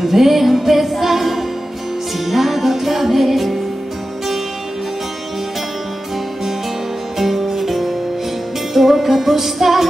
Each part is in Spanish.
volver a empezar sin nada otra vez. Me toca apostar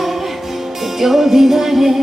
que te olvidaré.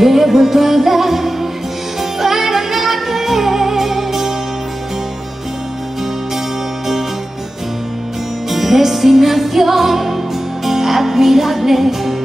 Yo he vuelto a dar para nadie. Resignación admirable.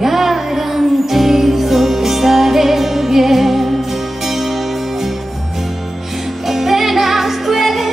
Garantizo que estaré bien. Que apenas duele,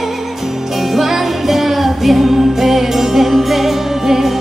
todo anda bien, pero del revés.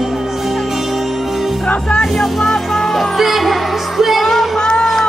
Rosario, Que guapo. apenas duele,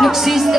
no existe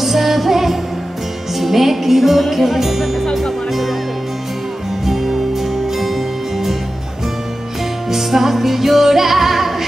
no saber si me equivoqué. Es fácil llorar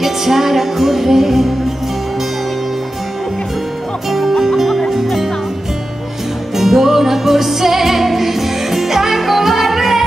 y echar a correr. Perdona por ser tan cobarde.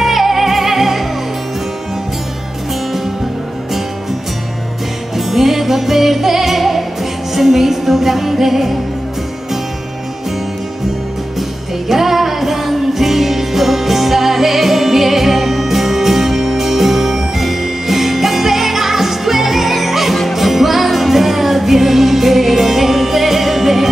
El miedo a perder se me hizo grande.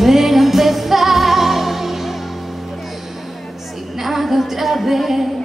Volver a empezar sin nada otra vez.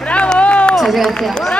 ¡Bravo! Muchas gracias.